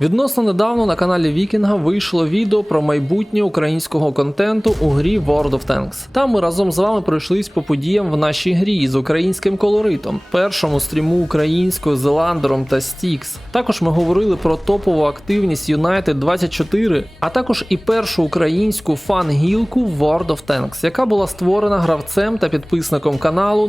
Відносно недавно на каналі Вікінга вийшло відео про майбутнє українського контенту у грі World of Tanks. Там ми разом з вами пройшлись по подіям в нашій грі з українським колоритом, першому стріму українською з Еландером та Стікс. Також ми говорили про топову активність United 24, а також і першу українську фан-гілку World of Tanks, яка була створена гравцем та підписником каналу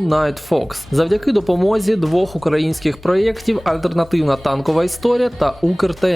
Night Fox завдяки допомозі двох українських проєктів Альтернативна танкова історія та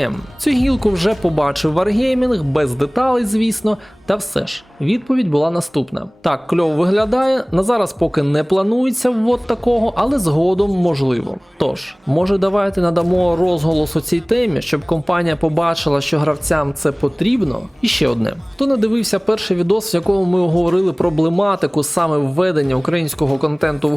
УкрТМ. Цю гілку вже побачив Wargaming, без деталей, звісно, та все ж. Відповідь була наступна: так, кльово виглядає. На зараз поки не планується ввод такого, але згодом можливо. Тож, може, давайте надамо розголос у цій темі, щоб компанія побачила, що гравцям це потрібно. І ще одне: хто не дивився перший відос, в якому ми оговорили проблематику саме введення українського контенту в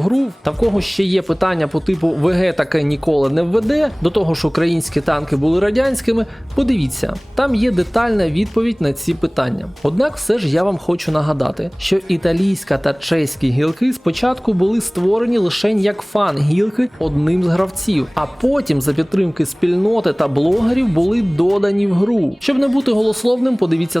гру, та в кого ще є питання по типу ВГ таке ніколи не введе, до того ж українські танки були радянськими. Подивіться, там є детальна відповідь на ці питання. Однак, все ж я вам хочу нагадати, що італійська та чеські гілки спочатку були створені лише як фан-гілки одним з гравців, а потім за підтримки спільноти та блогерів були додані в гру. Щоб не бути голословним, подивіться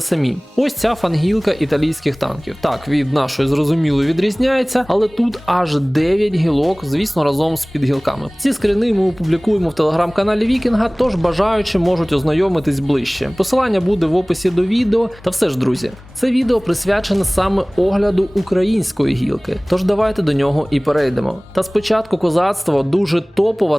самі. Ось ця фангілка італійських танків. Так, від нашої зрозуміло відрізняється, але тут аж 9 гілок, звісно, разом з підгілками. Ці скріни ми опублікуємо в телеграм-каналі Вікінга, тож бажаючі можуть ознайомитись ближче. Посилання буде в описі до відео. Та все ж, друзі, це відео присвячене саме огляду української гілки. Тож давайте до нього і перейдемо. Та спочатку козацтво дуже топова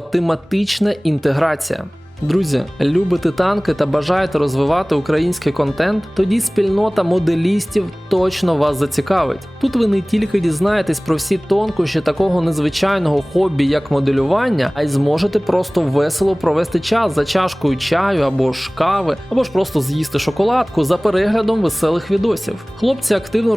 тематична інтеграція. Друзі, любите танки та бажаєте розвивати український контент? Тоді спільнота моделістів точно вас зацікавить. Тут ви не тільки дізнаєтесь про всі тонкощі такого незвичайного хобі, як моделювання, а й зможете просто весело провести час за чашкою чаю або ж кави, або ж просто з'їсти шоколадку за переглядом веселих відосів. Хлопці активно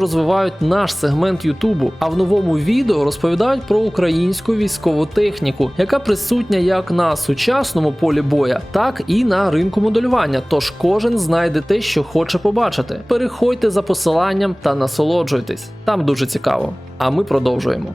розвивають наш сегмент Ютубу, а в новому відео розповідають про українську військову техніку, яка присутня як на сучасному полі бою так і на ринку моделювання. Тож кожен знайде те, що хоче побачити. Переходьте за посиланням та насолоджуйтесь. Там дуже цікаво. А ми продовжуємо.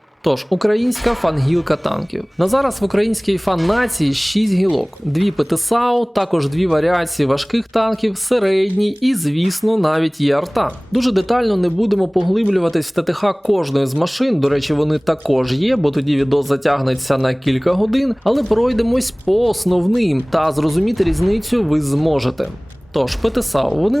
Тож, українська фангілка танків. На зараз в українській фан-нації 6 гілок, дві ПТСАУ, також дві варіації важких танків, середній і, звісно, навіть є арта. Дуже детально не будемо поглиблюватись в ТТХ кожної з машин. До речі, вони також є, бо тоді відео затягнеться на кілька годин, але пройдемось по основним та зрозуміти різницю ви зможете. Тож, ПТСАУ, вони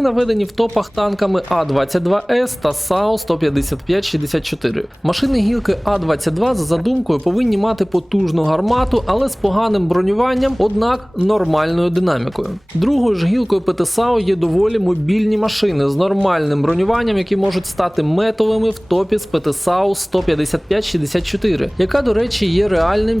наведені в топах танками А-22С та САУ 155-64. Машини гілки А-22 за задумкою повинні мати потужну гармату, але з поганим бронюванням, однак нормальною динамікою. Другою ж гілкою ПТСАУ є доволі мобільні машини з нормальним бронюванням, які можуть стати метовими в топі з ПТСАУ 155-64, яка, до речі, є реальним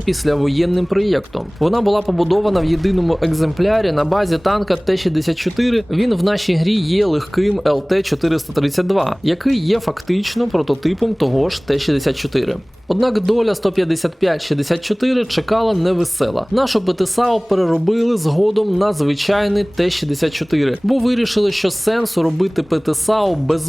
післявоєнним проєктом. Вона була побудована в єдиному екземплярі на базі танка Т-64. Він в нашій грі є легким LT432, який є фактично прототипом того ж Т-64. Однак доля 155-64 чекала невесела. Нашу ПТСАО переробили згодом на звичайний Т-64, бо вирішили, що сенсу робити ПТСАО без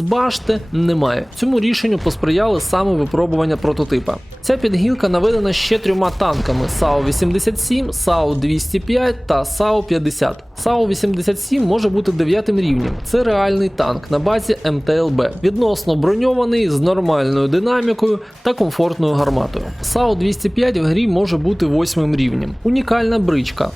башти немає. Цьому рішенню посприяли саме випробування прототипа. Ця підгілка наведена ще трьома танками: САУ-87, САУ-205 та САУ-50. САУ-87 може бути дев'ятим рівнем. Це реальний танк на базі МТЛБ, відносно броньований з нормальною динамікою та комфортною гарматою. САУ-205 в грі може бути восьмим рівнем. Унікальна бричка.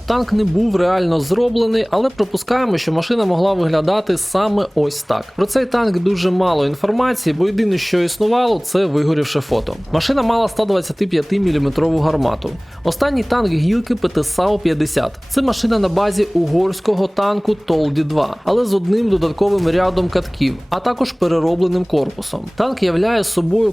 Танк не був реально зроблений, але припускаємо, що машина могла виглядати саме ось так. Про цей танк дуже мало інформації, бо єдине, що існувало, це вигорівше фото. Машина мала 125 мм гармату. Останній танк гілки ПТСАУ-50. Це машина на базі угорського танку Толді-2, але з одним додатковим рядом катків, а також переробленим корпусом. Танк являє собою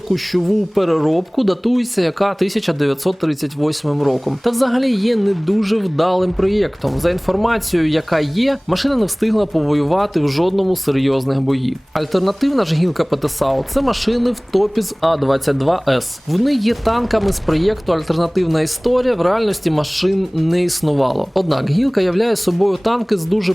кущову переробку, датується яка 1938 роком. Та взагалі є не дуже вдалим проєктом. За інформацією, яка є, машина не встигла повоювати в жодному серйозних боїв. Альтернативна ж гілка ПТСАУ це машини в топі з А-22С. Вони є танками з проєкту Альтернативна історія. В реальності машин не існувало. Однак гілка являє собою танки з дуже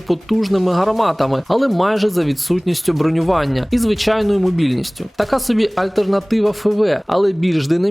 потужними гарматами, але майже за відсутністю бронювання і звичайною мобільністю. Така собі альтернатива ФВ, але більш динамічна,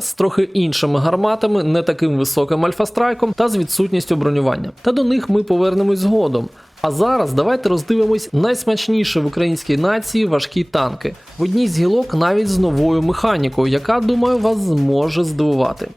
з трохи іншими гарматами, не таким високим альфа-страйком та з відсутністю бронювання. Та до них ми повернемось згодом. А зараз давайте роздивимось найсмачніші в українській нації важкі танки. В одній з гілок навіть з новою механікою, яка, думаю, вас зможе здивувати.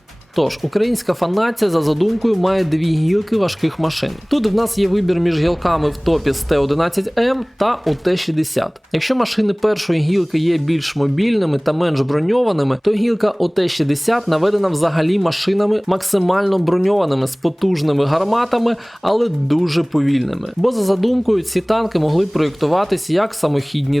Тож, українська фанація за задумкою має дві гілки важких машин. Тут в нас є вибір між гілками в топі з Т-11М та ОТ-60. Якщо машини першої гілки є більш мобільними та менш броньованими, то гілка ОТ-60 наведена взагалі машинами максимально броньованими з потужними гарматами, але дуже повільними. Бо за задумкою ці танки могли проєктуватись як самохідні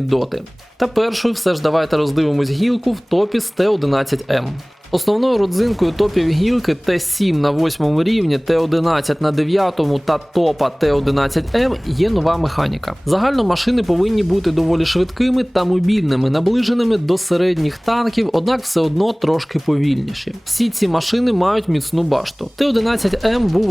доти. Та першою все ж давайте роздивимось гілку в топі з Т-11М. Основною родзинкою топів гілки Т7 на 8 рівні, Т11 на 9 та топа Т11М є нова механіка. Загально машини повинні бути доволі швидкими та мобільними, наближеними до середніх танків, однак все одно трошки повільніші. Всі ці машини мають міцну башту. Т11М був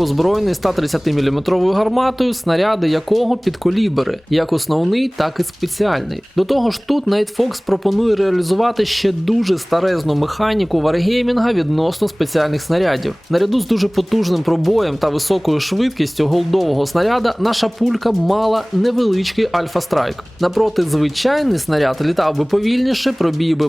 озброєний 130 мм гарматою, снаряди якого під колібери, як основний, так і спеціальний. До того ж, тут Night Fox пропонує реалізувати ще дуже старезну механіку варгеймінга відносно спеціальних снарядів. Наряду з дуже потужним пробоєм та високою швидкістю голдового снаряда наша пулька мала невеличкий альфа-страйк. Напроти, звичайний снаряд літав би повільніше, пробій би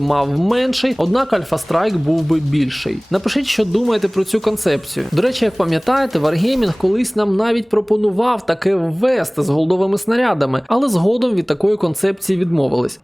мав менший, однак альфа-страйк був би більший. Напишіть, що думаєте про цю концепцію. До речі, як пам'ятаєте, Wargaming колись нам навіть пропонував таке ввести з голдовими снарядами, але згодом від такої концепції відмовились.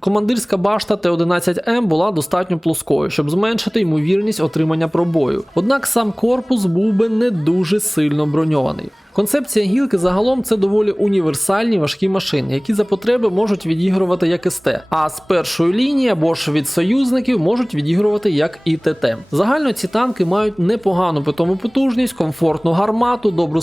Командирська башта Т-11М була достатньо плоскою, щоб зменшити ймовірність отримання пробою. Однак сам корпус був би не дуже сильно броньований. Концепція гілки загалом це доволі універсальні важкі машини, які за потреби можуть відігрувати як СТ, а з першої лінії або ж від союзників можуть відігрувати як ІТТ. Загально ці танки мають непогану питому потужність, комфортну гармату, добру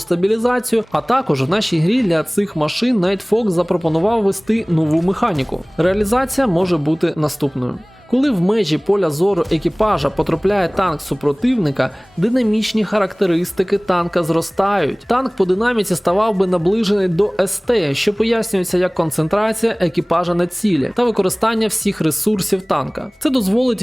стабілізацію. А також в нашій грі для цих машин Night Fox запропонував ввести нову механіку. Реалізація може бути наступною. Коли в межі поля зору екіпажа потрапляє танк супротивника, динамічні характеристики танка зростають. Танк по динаміці ставав би наближений до СТ, що пояснюється як концентрація екіпажа на цілі та використання всіх ресурсів танка. Це дозволить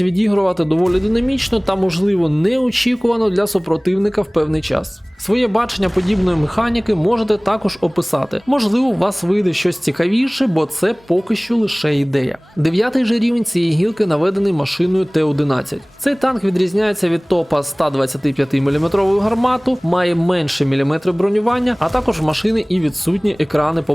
відігрувати доволі динамічно та, можливо, неочікувано для супротивника в певний час. Своє бачення подібної механіки можете також описати. Можливо, у вас вийде щось цікавіше, бо це поки що лише ідея. Дев'ятий же рівень цієї гілки наведений машиною Т-11. Цей танк відрізняється від топа 125 мм гармату, має менше міліметри бронювання, а також машини і відсутні екрани по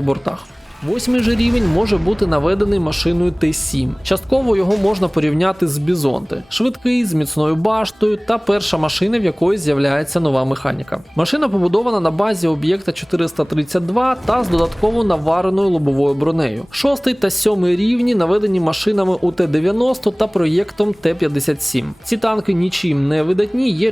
бортах. Восьмий же рівень може бути наведений машиною Т7. Частково його можна порівняти з Бізонти. Швидкий, з міцною баштою та перша машина, в якої з'являється нова механіка. Машина побудована на базі об'єкта 432 та з додатково навареною лобовою бронею. Шостий та сьомий рівні наведені машинами у Т-90 та проєктом Т-57. Ці танки нічим не видатні, є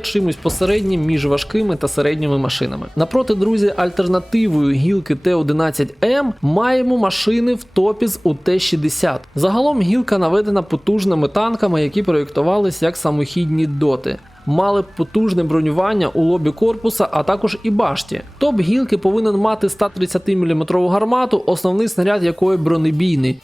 чимось посереднім між важкими та середніми машинами. Напроти, друзі, альтернативою гілки Т-11М має маємо машини в топі з УТ-60. Загалом гілка наведена потужними танками, які проєктувалися як самохідні доти. Мали потужне бронювання у лобі корпуса, а також і башті. Топ гілки повинен мати 130 мм гармату, основний снаряд якої бронебійний,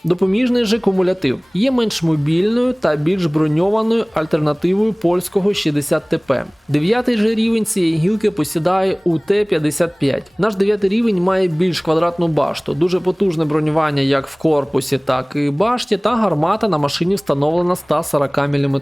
допоміжний же кумулятив. Є менш мобільною та більш броньованою альтернативою польського 60 ТП. Дев'ятий же рівень цієї гілки посідає УТ-55. Наш дев'ятий рівень має більш квадратну башту, дуже потужне бронювання як в корпусі, так і башті, та гармата на машині встановлена 140 мм.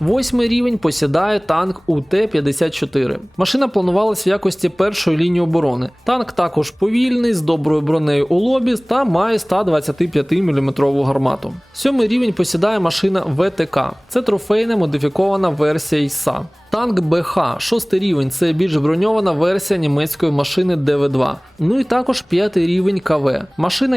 Восьмий рівень посідає танк УТ-54. Машина планувалась в якості першої лінії оборони. Танк також повільний, з доброю бронею у лобі та має 125 мм гармату. Сьомий рівень посідає машина ВТК. Це трофейна модифікована версія ІСА. Танк БХ, шостий рівень, це більш броньована версія німецької машини ДВ2. Ну і також п'ятий рівень КВ. Машина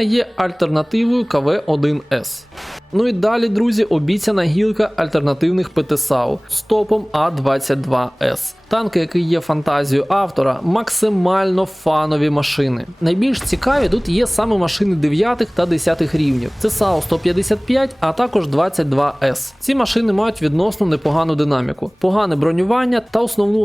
є альтернативою КВ-1С. Ну і далі, друзі, обіцяна гілка альтернативних ПТСАУ з топом А22С. Танки, які є фантазією автора, максимально фанові машини. Найбільш цікаві тут є саме машини 9 та 10 рівнів. Це САУ 155, а також 22С. Ці машини мають відносно непогану динаміку, погане бронювання та основну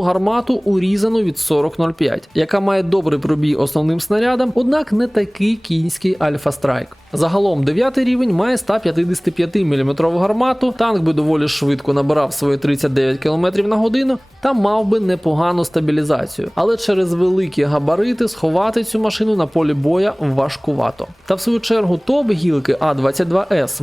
гармату урізану від 40.05, яка має добрий пробій основним снарядам, однак не такий кінський Альфа Страйк. Загалом 9 рівень має 155 мм гармату, танк би доволі швидко набирав свої 39 км на годину та мав би непогану стабілізацію, але через великі габарити сховати цю машину на полі боя важкувато. Та в свою чергу топ гілки А22С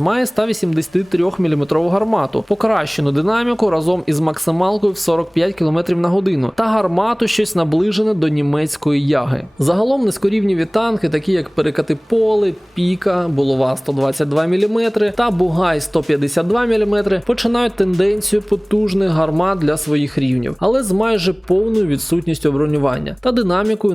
має 183 мм гармату, покращену динаміку разом із максималкою в 45 км на годину та гармату щось наближене до німецької яги. Загалом низькорівніві танки, такі як перекати поле, піка, булава 122 мм та бугай 152 мм, починають тенденцію потужних гармат для своїх рівнів, але з майже повною відсутністю бронювання та динамікою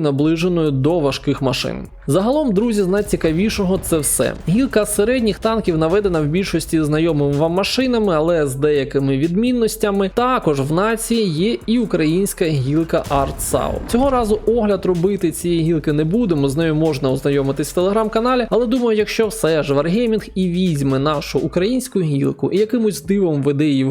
наближеною до важких машин. Загалом, друзі, з найцікавішого це все. Гілка середніх танків наведена в більшості знайомими вам машинами, але з деякими відмінностями. Також в нації є і українська гілка ArtSAU. Цього разу огляд робити цієї гілки не будемо, з нею можна ознайомитись в телеграм-каналі, але думаю, якщо все ж Wargaming і візьме нашу українську гілку і якимось дивом веде її в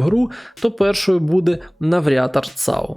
гру, то першою буде навряд ArtSAU.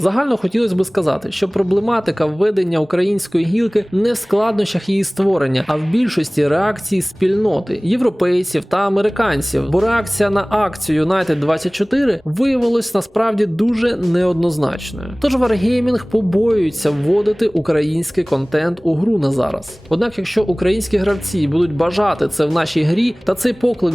Загально хотілося би сказати, що проблематика введення української гілки не в складнощах її створення, а в більшості реакції спільноти європейців та американців. Бо реакція на акцію United 24 виявилась насправді дуже неоднозначною. Тож Wargaming побоюється вводити український контент у гру на зараз. Однак, якщо українські гравці будуть бажати це в нашій грі, та цей поклик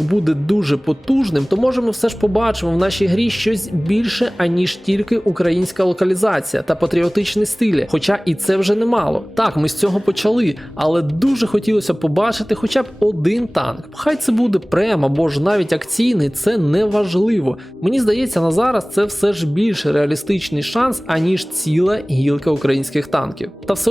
буде дуже потужним, то може ми все ж побачимо в нашій грі щось більше аніж тільки українська локалізація та патріотичні стилі. Хоча і це вже немало. Так, ми з цього почали, але дуже хотілося побачити хоча б один танк. Хай це буде прем або ж навіть акційний, це не важливо. Мені здається, на зараз це все ж більш реалістичний шанс, аніж ціла гілка українських танків. Та все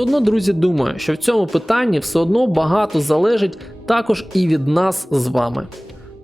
одно, друзі, думаю, що в цьому питанні все одно багато залежить також і від нас з вами.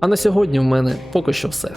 А на сьогодні в мене поки що все.